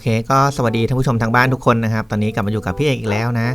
เคก็สวัสดีท่านผู้ชมทางบ้านทุกคนนะครับ ตอนนี้กลับมาอยู่กับพี่เอกอีกแล้วนะ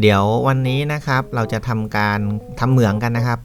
เดี๋ยววันนี้นะครับเราจะทำการทำเหมืองกันนะครับ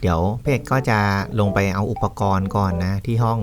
เดี๋ยวพี่เอกก็จะลงไปเอาอุปกรณ์ก่อนนะที่ห้อง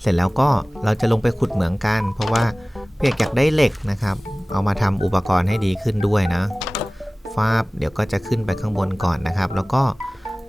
เสร็จแล้วก็เราจะลงไปขุดเหมืองกัน เพราะว่าพี่เอกอยากได้เหล็กนะครับ เอามาทำอุปกรณ์ให้ดีขึ้นด้วยนะฟาบเดี๋ยวก็จะขึ้นไปข้างบนก่อนนะครับ แล้วก็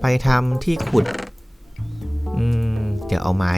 ไปทำที่ขุดอืมเดี๋ยวเอาไม้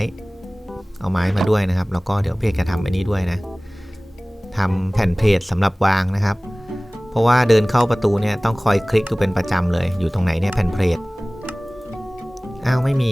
เอาไม้มาด้วยนะครับ แล้วก็เดี๋ยวพี่เอกจะทำอันนี้ด้วยนะ ทำแผ่นเพลทสำหรับวางนะครับ เพราะว่าเดินเข้าประตูเนี่ยต้องคอยคลิกดูเป็นประจำเลย อยู่ตรงไหนเนี่ยแผ่นเพลทอ้าวไม่มี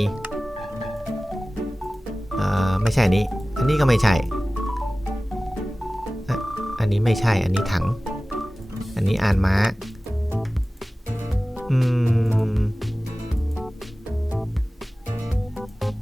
เอ่อไม่ใช่นี้ อันนี้ก็ไม่ใช่ อันนี้ไม่ใช่ อันนี้ถัง อันนี้อ่านม้า อืม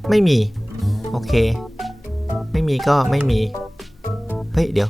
ไม่มี โอเค ไม่มีก็ไม่มี เฮ้ย เดี๋ยว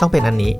ต้องเป็นอันนี้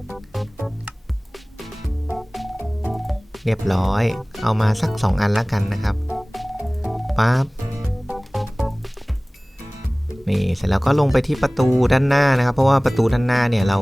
เรียบร้อย เอามาสัก 2 อันแล้วกันนะครับปั๊บนี่เสร็จแล้วก็ลงไปที่ประตูด้านหน้านะครับ เพราะว่าประตูด้านหน้าเนี่ยเรา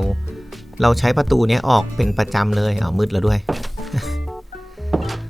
เราใช้ประตูเนี้ยออกเป็นประจำเลยเอมืดแล้วด้วย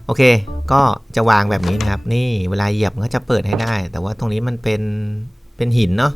โอเค ก็จะวางแบบนี้นะครับ นี่เวลาเหยียบก็จะเปิดให้ได้ แต่ว่าตรงนี้มันเป็นเป็นหินเนาะ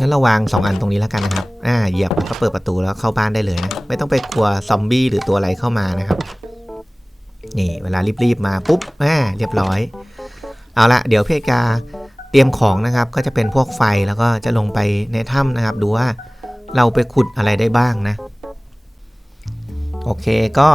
งั้นเราวาง 2 อันตรงนี้แล้วกันนะครับ อ่า เหยียบก็เปิดประตูแล้วเข้าบ้านได้เลยนะ ไม่ต้องไปกลัวซอมบี้หรือตัวอะไรเข้ามานะครับ นี่เวลารีบๆมาปุ๊บ อ่า เรียบร้อย เอาละเดี๋ยวเพกาเตรียมของนะครับ ก็จะเป็นพวกไฟแล้วก็จะลงไปในถ้ำนะครับ ดูว่าเราไปขุดอะไรได้บ้างนะ โอเคก็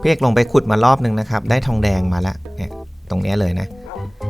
พี่เอกลงไปขุดมารอบหนึ่งนะครับ ได้ทองแดงมาแล้วเนี่ยตรงเนี้ยเลยนะ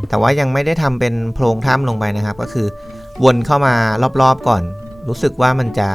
แต่ว่ายังไม่ได้ทำเป็นโพรงถ้ำลงไปนะครับ ก็คือ วนเข้ามารอบๆก่อน รู้สึกว่ามันจะ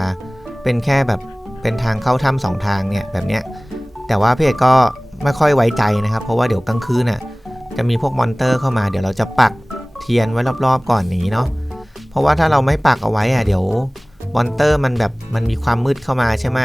เป็นแค่แบบเป็นทางเข้าถ้ำสองทางเนี่ยแบบเนี้ยแต่ว่าพี่เอกก็ไม่ค่อยไว้ใจนะครับ เพราะว่าเดี๋ยวกลางคืนน่ะจะมีพวกมอนเตอร์เข้ามาเดี๋ยวเราจะปักเทียนไว้รอบๆ ก่อนนี้เนาะเพราะว่าถ้าเราไม่ปักเอาไว้อะเดี๋ยวมอนเตอร์มันแบบมันมีความมืดเข้ามาใช่ไหม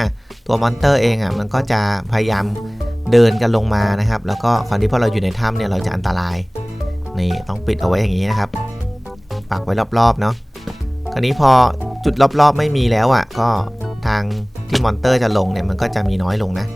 ตัวมอนเตอร์เองอะมันก็จะพยายามเดินกันลงมานะครับ แล้วก็คราวนี้พอเราอยู่ในถ้ำเนี่ยเราจะอันตรายนี่ต้องปิดเอาไว้อย่างนี้นะครับ ปักไว้รอบๆเนาะ คราวนี้พอจุดรอบๆไม่มีแล้วอะ่ะ ก็ทางที่มอนเตอร์จะลงเนี่ยมันก็จะมีน้อยลงนะ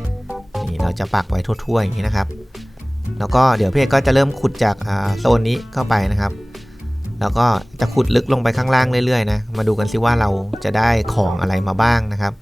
นี่เราจะปักไว้ทั่วๆอย่างนี้นะครับ แล้วก็เดี๋ยวพี่เอกก็จะเริ่มขุดจากโซนนี้เข้าไปนะครับ แล้วก็จะขุดลึกลงไปข้างล่างเรื่อยๆนะ มาดูกันซิว่าเราจะได้ของอะไรมาบ้างนะครับ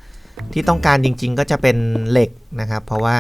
ที่ต้องการจริงๆก็จะเป็นเหล็กนะครับ เพราะว่า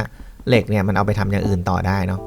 เหล็กเนี่ยมันเอาไปทำอย่างอื่นต่อได้เนาะ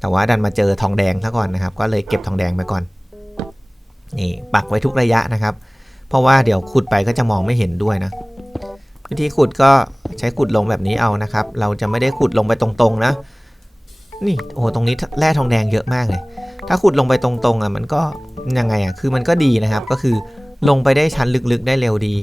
แต่ว่าดันมาเจอทองแดงซะก่อนนะครับ ก็เลยเก็บทองแดงไปก่อน นี่ปักไว้ทุกระยะนะครับ ราะว่าเดี๋ยวขุดไปก็จะมองไม่เห็นด้วยนะ วิธีขุดก็ใช้ขุดลงแบบนี้เอานะครับ เราจะไม่ได้ขุดลงไปตรงๆนะ นี่โอ้โหตรงนี้แร่ทองแดงเยอะมากเลย ถ้าขุดลงไปตรงๆอะมันก็ยังไงอะคือมันก็ดีนะครับ ก็คือลงไปได้ชั้นลึกๆได้เร็วดี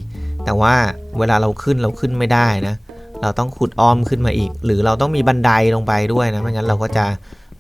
แต่ว่าเวลาเราขึ้นเราขึ้นไม่ได้นะ เราต้องขุดอ้อมขึ้นมาอีก หรือเราต้องมีบันไดลงไปด้วยนะไม่งั้นเราก็จะ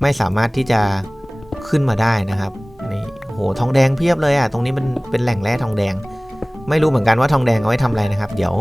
ไม่สามารถที่จะขึ้นมาได้นะครับนี่โหทองแดงเพียบเลยอะตรงนี้มันเป็นแหล่งแร่ทองแดง ไม่รู้เหมือนกันว่าทองแดงเอาไว้ทำอะไรนะครับ เดี๋ยว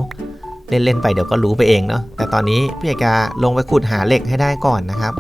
เล่นๆไปเดี๋ยวก็รู้ไปเองเนาะแต่ตอนนี้พี่เอกาลงไปขุดหาเหล็กให้ได้ก่อนนะครับ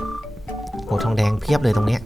โหทองแดงเพียบเลยตรงเนี้ย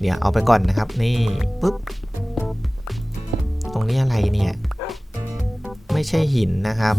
เดี๋ยวเอาไปก่อนนะครับ นี่ปุ๊บตรงนี้อะไรเนี่ย ไม่ใช่หินนะครับ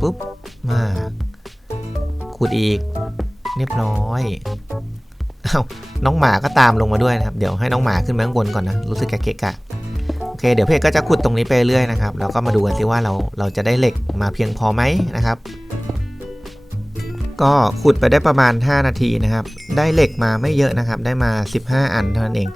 ปุ๊บมาขุดอีกเรียบร้อยอ้าน้องหมาก็ตามลงมาด้วยนะครับ เดี๋ยวให้น้องหมาขึ้นมาข้างบนก่อนนะ รู้สึกแกะเกะกะ เคเดี๋ยวเพจก็จะขุดตรงนี้ไปเรื่อยนะครับแล้วก็มาดูกันสิว่าเราเราจะได้เหล็กมาเพียงพอไหมนะครับ ก็ขุดไปได้ประมาณ 5 นาทีนะครับ ได้เหล็กมาไม่เยอะนะครับ ได้มา 15 อันเท่านั้นเอง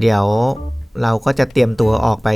เดี๋ยวเราก็จะเตรียมตัวออกไป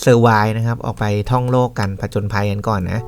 เซอร์ไวนะครับ ออกไปท่องโลกกันผจญภัยกันก่อนนะ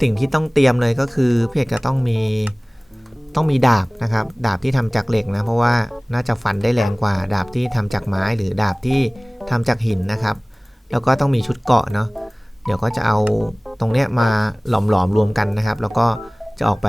สิ่งที่ต้องเตรียมเลยก็คือเพจจะต้องมีต้องมีดาบนะครับ ดาบที่ทำจากเหล็กนะ เพราะว่าน่าจะฟันได้แรงกว่า ดาบที่ทำจากไม้หรือดาบที่ ทำจากหินนะครับ แล้วก็ต้องมีชุดเกาะเนาะเดี๋ยวก็จะเอาตรงเนี้ยมาหลอมๆรรวมกันนะครับ แล้วก็จะออกไป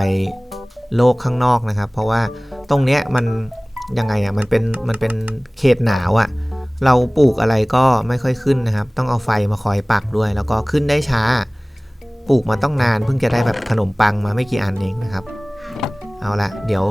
โลกข้างนอกนะครับ เพราะว่าตรงเนี้ยมันยังไงอะ่ะมันเป็นมันเป็นเขตหนาวอะ่ะเราปลูกอะไรก็ไม่ค่อยขึ้นนะครับ ต้องเอาไฟมาคอยปักด้วย แล้วก็ขึ้นได้ช้า ปลูกมาต้องนานเพิ่งจะได้แบบขนมปังมาไม่กี่อันเองนะครับ เอาละเดี๋ยว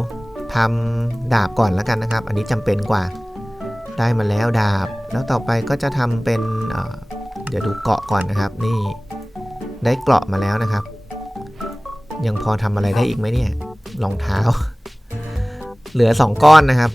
ทำดาบก่อนแล้วกันนะครับ อันนี้จำเป็นกว่า ได้มาแล้วดาบ แล้วต่อไปก็จะทำเป็นเเดี๋ยวดูเกาะก่อนนะครับ นี่ได้เกราะมาแล้วนะครับ ยังพอทำอะไรได้อีกไหมเนี่ยรองเท้า เหลือสองก้อนนะครับ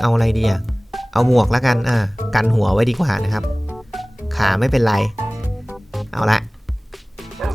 เอาอะไรดีอะเอาหมวกแล้วกัน อ่า กันหัวไว้ดีกว่านะครับ ขาไม่เป็นไร เอาละ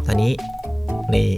ตอนนี้ นี่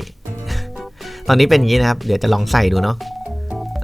ตอนนี้เป็นอย่างนี้นะครับ เดี๋ยวจะลองใส่ดูเนาะ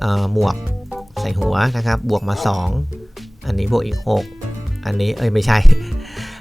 เออหมวกใส่หัวนะครับ บวกมา 2 อันนี้บวกอีก 6 อันนี้เอ้ยไม่ใช่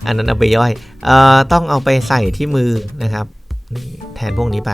อันนั้นเอาไปย่อยเออต้องเอาไปใส่ที่มือนะครับนี่แทนพวกนี้ไป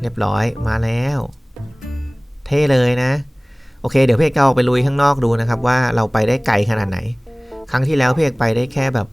เรียบร้อยมาแล้ว เท่เลยนะ โอเค เดี๋ยวพี่เอกจเอาไปลุยข้างนอกดูนะครับ ว่าเราไปได้ไกลขนาดไหน ครั้งที่แล้วพี่เอกไปได้แค่แบบ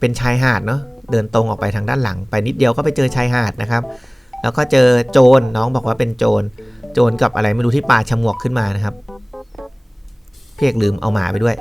เป็นชายหาดเนาะเดินตรงออกไปทางด้านหลัง ไปนิดเดียวก็ไปเจอชายหาดนะครับ แล้วก็เจอโจรน้องบอกว่าเป็นโจรโจรกับอะไรไม่รู้ที่ปาฉมวกขึ้นมานะครับเพี่เอกลืมเอาหมาไปด้วย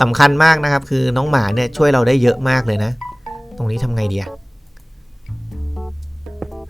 สำคัญมากนะครับ คือน้องหมาเนี่ยช่วยเราได้เยอะมากเลยนะ ตรงนี้ทำไงดีอะ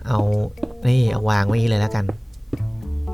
เอานี่เอาวางไว้อย่างนี้เลยแล้วกัน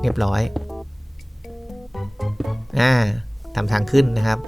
เรียบร้อยอ่าทำทางขึ้นนะครับ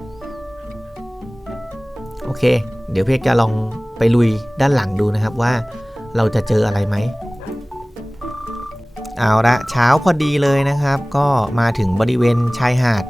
โอเค เดี๋ยวเพี่เอกจะลองไปลุยด้านหลังดูนะครับว่า เราจะเจออะไรไหม เอาละเช้าพอดีเลยนะครับ ก็มาถึงบริเวณชายหาด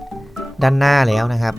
ด้านหน้าแล้วนะครับ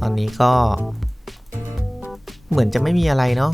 ตอนนี้ก็ เหมือนจะไม่มีอะไรเนาะ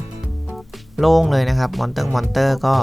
โล่งเลยนะครับ มอนเตอร์มอนเตอร์ก็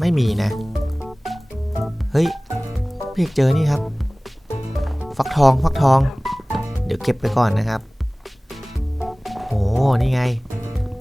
ไม่มีนะ เฮ้ยพี่เอกเจอนี่ครับ ฟักทองฟักทอง เดี๋ยวเก็บไปก่อนนะครับ โอ้นี่ไง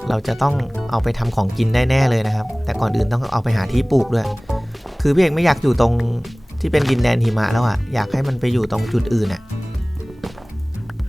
เราจะต้องเอาไปทำของกินได้แน่เลยนะครับ แต่ก่อนอื่นต้องเอาไปหาที่ปลูกด้วย คือพี่เอกไม่อยากอยู่ตรงที่เป็นดินแดนหิมะแล้วอะ่ะ อยากให้มันไปอยู่ตรงจุดอื่นอะ่ะ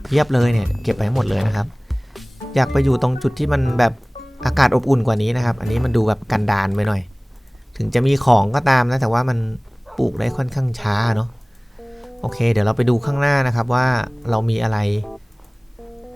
เพียบเลยเนี่ยเก็บไปหมดเลยนะครับ อยากไปอยู่ตรงจุดที่มันแบบอากาศอบอุ่นกว่านี้นะครับ อันนี้มันดูแบบกันดานไปหน่อย ถึงจะมีของก็ตามนะแต่ว่ามันปลูกได้ค่อนข้างช้าเนาะโอเค เดี๋ยวเราไปดูข้างหน้านะครับว่าเรามีอะไร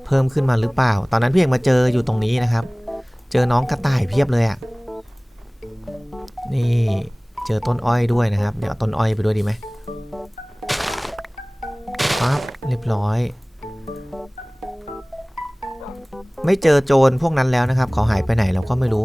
เพิ่มขึ้นมาหรือเปล่า ตอนนั้นพี่เอกมาเจออยู่ตรงนี้นะครับ เจอน้องกระต่ายเพียบเลยอะ่ะ นี่เจอต้นอ้อยด้วยนะครับ เดี๋ยวเอาต้นอ้อยไปด้วยดีไหมปั๊บเรียบร้อย ไม่เจอโจรพวกนั้นแล้วนะครับ เขาหายไปไหนเราก็ไม่รู้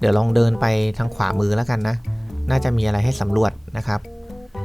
เดี๋ยวลองเดินไปทางขวามือแล้วกันนะ น่าจะมีอะไรให้สำรวจนะครับ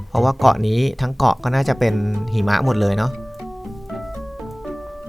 เพราะว่าเกาะนี้ทั้งเกาะก็น่าจะเป็นหิมะหมดเลยเนาะ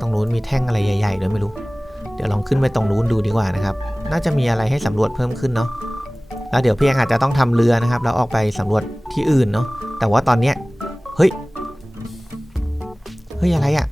ตรงนู้นมีแท่งอะไรใหญ่ๆด้วยไม่รู้ เดี๋ยวลองขึ้นไปตรงนู้นดูดีกว่านะครับ น่าจะมีอะไรให้สำรวจเพิ่มขึ้นเนาะ แล้วเดี๋ยวพี่เอกอาจจะต้องทำเรือนะครับ แล้วออกไปสำรวจที่อื่นเนาะ แต่ว่าตอนเนี้ย เฮ้ย เฮ้ยอะไรอะ่ะ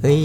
เฮ้ย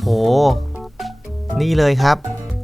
โห นี่เลยครับ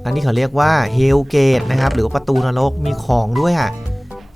อันนี้เขาเรียกว่าเฮลเกตนะครับ หรือประตูนรก มีของด้วยอะ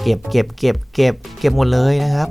เก็บเก็บเก็บเก็บเก็บหมดเลยนะครับ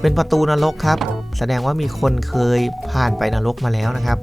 เป็นประตูนรกครับ แสดงว่ามีคนเคยผ่านไปนรกมาแล้วนะครับ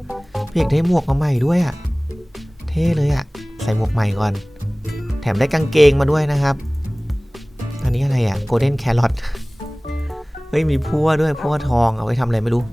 เพี่เอกได้หมวกมาใหม่ด้วยอะ่ะ เท่เลยอะ่ะ ใส่หมวกใหม่ก่อน แถมได้กางเกงมาด้วยนะครับอันนี้อะไรอะ่ะโกลเด้นแครอทเฮ้ยมีพั่วด้วยพั่วทองเอาไว้ทำอะไรไม่รู้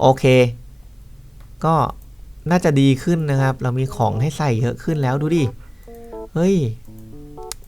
โอเค ก็น่าจะดีขึ้นนะครับ เรามีของให้ใส่เยอะขึ้นแล้วดูดิ เฮ้ย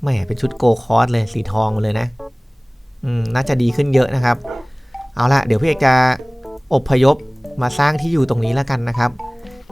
แหมเป็นชุดโกคอสเลยสีทองเลยนะ น่าจะดีขึ้นเยอะนะครับ เอาละเดี๋ยวพี่เอกจะอบพยพมาสร้างที่อยู่ตรงนี้แล้วกันนะครับ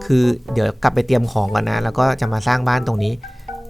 คือเดี๋ยวกลับไปเตรียมของก่อนนะ แล้วก็จะมาสร้างบ้านตรงนี้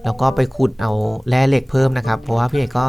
แล้วก็ไปขุดเอาแร่เหล็กเพิ่มนะครับ เพราะว่าพี่เอกก็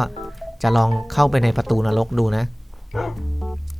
จะลองเข้าไปในประตูนรกดูนะ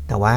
แต่ว่า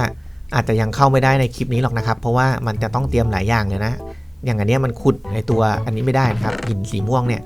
อาจจะยังเข้าไม่ได้ในคลิปนี้หรอกนะครับ เพราะว่ามันจะต้องเตรียมหลายอย่างเลยนะ อย่างอันนี้มันขุดในตัวอันนี้ไม่ได้นะครับหินสีม่วงเนี่ย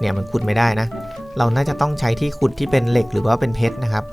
เนี่ยมันขุดไม่ได้นะ เราน่าจะต้องใช้ที่ขุดที่เป็นเหล็กหรือว่าเป็นเพชรนะครับ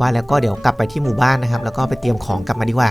ว่าแล้วก็เดี๋ยวกลับไปที่หมู่บ้านนะครับ แล้วก็ไปเตรียมของกลับมาดีกว่า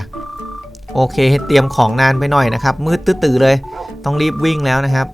โอเคเตรียมของนานไปหน่อยนะครับ มืดตื้อเลย ต้องรีบวิ่งแล้วนะครับ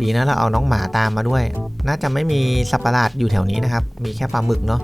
ดีนะเราเอาน้องหมาตามมาด้วย น่าจะไม่มีสัตว์ประหลาดอยู่แถวนี้นะครับ มีแค่ปลาหมึกเนาะ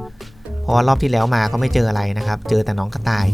เพราะว่ารอบที่แล้วมาก็ไม่เจออะไรนะครับ เจอแต่น้องกระต่าย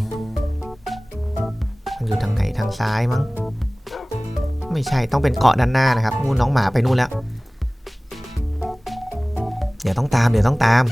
มันอยู่ทางไหนทางซ้ายมั้ง ไม่ใช่ต้องเป็นเกาะด้านหน้านะครับนู่นน้องหมาไปนู่นแล้ว เดี๋ยวต้องตามเดี๋ยวต้องตาม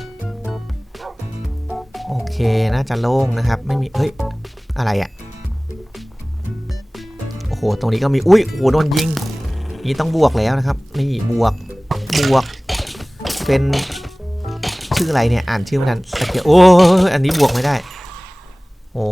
โอเคน่าจะโล่งนะครับ ไม่มีเฮ้ยอะไรอะ่ะโอ้โหตรงนี้ก็มีอุ้ยโอ้โหโดนยิงนี่ต้องบวกแล้วนะครับ นี่บวกบวก เป็นชื่ออะไรเนี่ยอ่านชื่อไม่ทันสเกลโอ้อันนี้บวกไม่ได้โอ้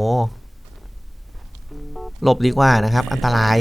หลบดีกว่านะครับ อันตราย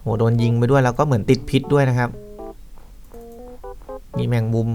โหโดนยิงไปด้วยแล้วก็เหมือนติดพิษด้วยนะครับ มีแมงมุม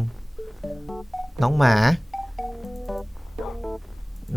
น้องหมา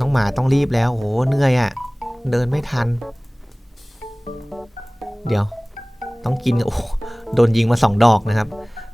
น้องหมาต้องรีบแล้วโหเหนื่อยอะ่ะ เดินไม่ทัน เดี๋ยว ต้องกินโอ้โดนยิงมาสองดอกนะครับ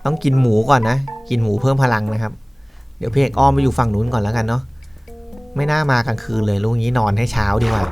ต้องกินหมูก่อนนะ กินหมูเพิ่มพลังนะครับ เดี๋ยวพี่เอกอ้อมไปอยู่ฝั่งนู้นก่อนแล้วกันเนาะไม่น่ามากลางคืนเลยลูกนี้นอนให้เช้าดีกว่า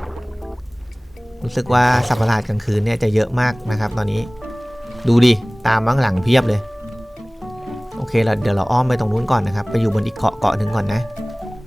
รู้สึกว่าสัปหลาดกลางคืนเนี่ยจะเยอะมากนะครับ ตอนนี้ ดูดิตามบ้างหลังเพียบเลย โอเคเราเดี๋ยวเราอ้อมไปตรงนู้นก่อนนะครับ ไปอยู่บนอีกเกาะเกาะหนึ่งก่อนนะ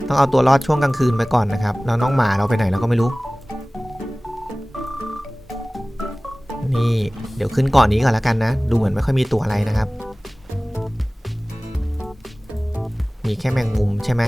ต้องเอาตัวรอดช่วงกลางคืนไปก่อนนะครับ แล้วน้องหมาเราไปไหนเราก็ไม่รู้ นี่เดี๋ยวขึ้นเกาะนี้ก่อนแล้วกันนะ ดูเหมือนไม่ค่อยมีตัวอะไรนะครับ มีแค่แมงมุมใช่ไหม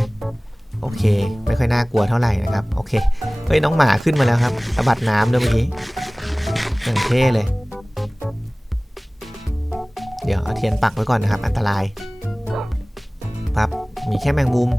โอเค ไม่ค่อยน่ากลัวเท่าไหร่นะครับ โอเค เฮ้ยน้องหมาขึ้นมาแล้วครับสะบัดน้ำด้วยเมื่อกี้อย่างเท่เลย เดี๋ยวเอาเทียนปักไว้ก่อนนะครับ อันตรายปั๊บมีแค่แมงมุม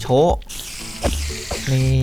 โชะนี่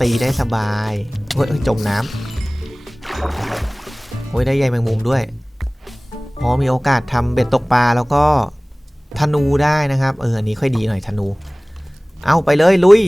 ตีได้สบายเฮ้ยจมน้ำโอ้ยได้ใยแมงมุมด้วยอ๋อมีโอกาสทำเบ็ดตกปลาแล้วก็ธนูได้นะครับ เอออันนี้ค่อยดีหน่อยธนู เอาไปเลยลุย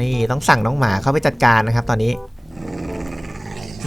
นี่ต้องสั่งน้องหมาเข้าไปจัดการนะครับ ตอนนี้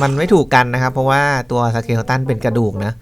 มันไม่ถูกกันนะครับ เพราะว่าตัวสเกลตันเป็นกระดูกนะ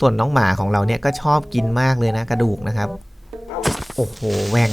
ส่วนน้องหมาของเราเนี่ยก็ชอบกินมากเลยนะกระดูกนะครับ โอ้โหแหวง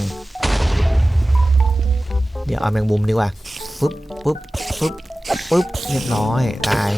เดี๋ยวเอาแมงมุมดีกว่าปึ๊บปึ๊บปึ๊บปึ๊บเรียบร้อยตาย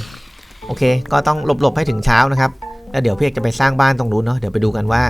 โอเค ก็ต้องหลบๆให้ถึงเช้านะครับ แล้วเดี๋ยวพี่เอกจะไปสร้างบ้านตรงนู้นเนาะเดี๋ยวไปดูกันว่า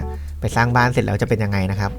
ไปสร้างบ้านเสร็จแล้วจะเป็นยังไงนะครับ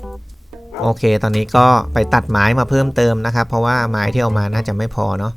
โอเค ตอนนี้ก็ไปตัดไม้มาเพิ่มเติมนะครับ เพราะว่าไม้ที่เอามาน่าจะไม่พอเนาะ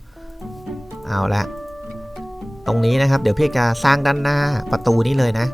เอาละตรงนี้นะครับ เดี๋ยวพี่เอกจะสร้างด้านหน้าประตูนี้เลยนะ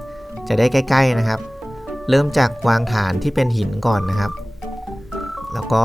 จะได้ใกล้ ๆนะครับ เริ่มจากวางฐานที่เป็นหินก่อนนะครับ แล้วก็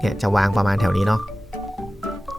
เนี่ยจะวางประมาณแถวนี้เนาะ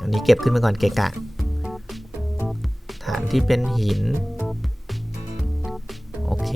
อันนี้เก็บขึ้นไปก่อนเกะกะ ฐานที่เป็นหิน โอเค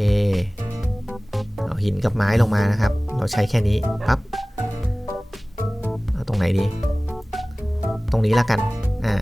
เอาหินกับไม้ลงมานะครับ เราใช้แค่นี้ปั๊บเอาตรงไหนดี ตรงนี้ละกัน อ่า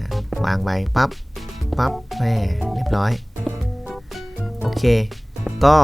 วางไปปั๊บปั๊บแม่เรียบร้อย โอเค ก็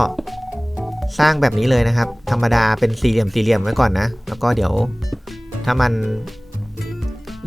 สร้างแบบนี้เลยนะครับ ธรรมดาเป็นสี่เหลี่ยมสี่เหลี่ยมไว้ก่อนนะ แล้วก็เดี๋ยวถ้ามัน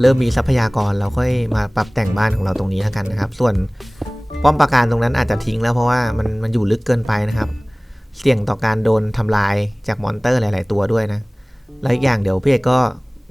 เริ่มมีทรัพยากรเราค่อยมาปรับแต่งบ้านของเราตรงนี้แล้วกันนะครับ ส่วนป้อมปราการตรงนั้นอาจจะทิ้งแล้วเพราะว่ามันมันอยู่ลึกเกินไปนะครับ เสี่ยงต่อการโดนทำลายจากมอนเตอร์หลาย ๆ ตัวด้วยนะ และอีกอย่างเดี๋ยวพี่เอกก็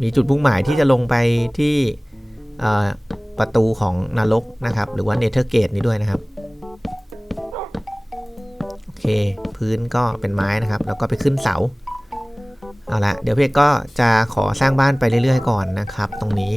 มีจุดมุ่งหมายที่จะลงไปที่ประตูของนรกนะครับ หรือว่าเนเธอร์เกตนี้ด้วยนะครับ เค พื้นก็เป็นไม้นะครับ แล้วก็ไปขึ้นเสา เอาละเดี๋ยวพี่เอกก็จะขอสร้างบ้านไปเรื่อยๆก่อนนะครับ ตรงนี้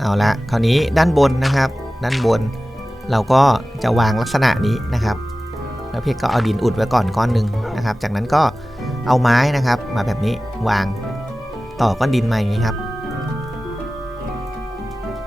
เอาละคราวนี้ด้านบนนะครับ ด้านบน เราก็จะวางลักษณะนี้นะครับ แล้วเพี่ก็เอาดินอุดไว้ก่อนก้อนหนึ่งนะครับ จากนั้นก็เอาไม้นะครับ มาแบบนี้วางต่อก้อนดินมาอย่างนี้ครับ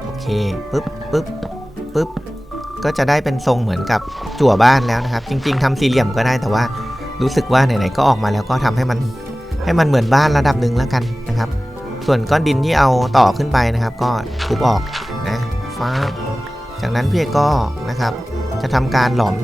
โอเค ปึ๊บปึ๊บ ปึ๊บก็จะได้เป็นทรงเหมือนกับจั่วบ้านแล้วนะครับ จริง ๆทำสี่เหลี่ยมก็ได้แต่ว่ารู้สึกว่าไหนๆก็ออกมาแล้วก็ทำให้มันให้มันเหมือนบ้านระดับหนึ่งแล้วกันนะครับ ส่วนก้อนดินที่เอาต่อขึ้นไปนะครับ ก็ทุบออกนะฟ้าจากนั้นพี่ก็นะครับ จะทำการหลอม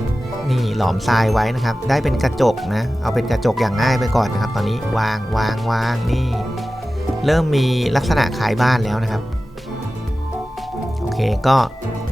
นี่หลอมทรายไว้นะครับ ได้เป็นกระจกนะเอาเป็นกระจกอย่างง่ายไปก่อนนะครับ ตอนนี้วางวางวางนี่ เริ่มมีลักษณะคล้ายบ้านแล้วนะครับ โอเคก็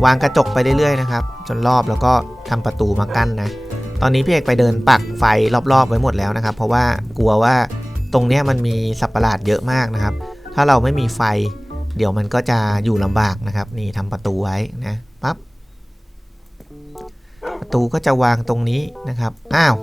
วางกระจกไปเรื่อยๆนะครับ จนรอบแล้วก็ทำประตูมากั้นนะ ตอนนี้พี่เอกไปเดินปักไฟรอบๆไว้หมดแล้วนะครับ เพราะว่ากลัวว่าตรงเนี้ยมันมีสัตว์ประหลาดเยอะมากนะครับ ถ้าเราไม่มีไฟ เดี๋ยวมันก็จะอยู่ลำบากนะครับ นี่ทำประตูไว้นะปั๊บประตูก็จะวางตรงนี้นะครับ อ้าว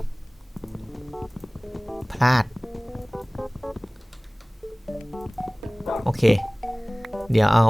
พลาด โอเค เดี๋ยวเอา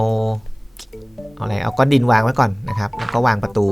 เอาอะไรเอาก้อนดินวางไว้ก่อนนะครับ แล้วก็วางประตู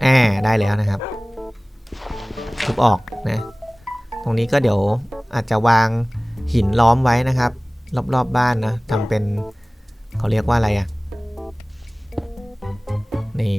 แอบได้แล้วนะครับทุบออกนะ ตรงนี้ก็เดี๋ยวอาจจะวางหินล้อมไว้นะครับ รอบๆบบ้านนะทำเป็นเขาเรียกว่าอะไรอะนี่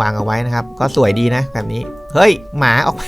วางเอาไว้นะครับ ก็สวยดีนะแบบนี้ เฮ้ย หมาออกไป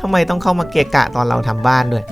ทำไมต้องเข้ามาเกะกะตอนเราทำบ้านด้วย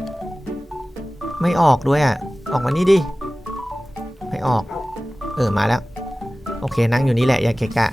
ไม่ออกด้วยอะ ออกมานี่ดิไม่ออก เออมาแล้ว โอเคนั่งอยู่นี่แหละอย่าเกะกะ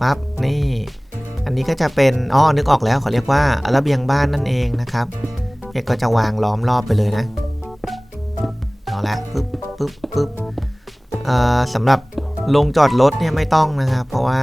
ปั๊บนี่ อันนี้ก็จะเป็นอ๋อนึกออกแล้วเขาเรียกว่าระเบียงบ้านนั่นเองนะครับเอกก็จะวางล้อมรอบไปเลยนะเอาละปึ๊บปึ๊บปึ๊บอ่อสำหรับลงจอดรถเนี่ยไม่ต้องนะครับ เพราะว่า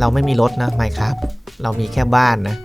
เราไม่มีรถนะไม่ครับ เรามีแค่บ้านนะ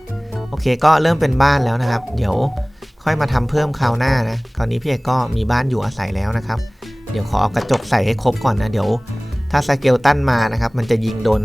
โอเคก็เริ่มเป็นบ้านแล้วนะครับ เดี๋ยว ค่อยมาทำเพิ่มคราวหน้านะตอนนี้พี่เอกก็มีบ้านอยู่อาศัยแล้วนะครับ เดี๋ยวขอเอากระจกใส่ให้ครบก่อนนะ เดี๋ยว ถ้าสเกลตันมานะครับ มันจะยิงโดน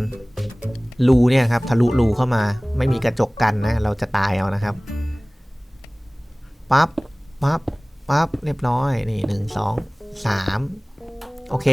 รูเนี่ยครับทะลุรูเข้ามา ไม่มีกระจกกันนะ เราจะตายเอานะครับปั๊บปั๊บปั๊บเรียบร้อยนี่หนึ่งสองสามโอเค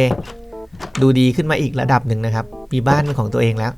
ดูดีขึ้นมาอีกระดับหนึ่งนะครับ มีบ้านเป็นของตัวเองแล้ว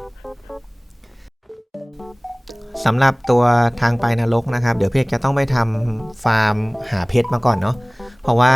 สำหรับตัวทางไปนรกนะครับ เดี๋ยวเพชรจะต้องไปทำฟาร์มหาเพชรมาก่อนเนาะเพราะว่า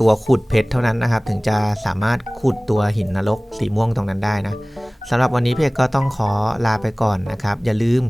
ตัวขุดเพชรเท่านั้นนะครับ ถึงจะสามารถขุดตัวหินนรกสีม่วงตรงนั้นได้นะสำหรับวันนี้เพชรก็ต้องขอลาไปก่อนนะครับ อย่าลืม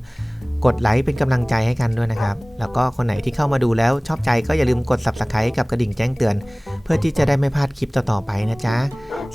กดไลค์เป็นกำลังใจให้กันด้วยนะครับ แล้วก็คนไหนที่เข้ามาดูแล้วชอบใจก็อย่าลืมกด subscribe กับกระดิ่งแจ้งเตือน เพื่อที่จะได้ไม่พลาดคลิปต่อๆไปนะจ๊ะ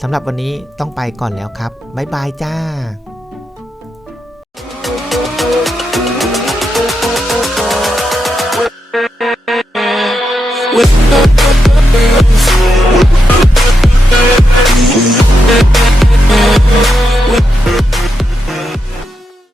สำหรับวันนี้ต้องไปก่อนแล้วครับบ๊ายบายจ้า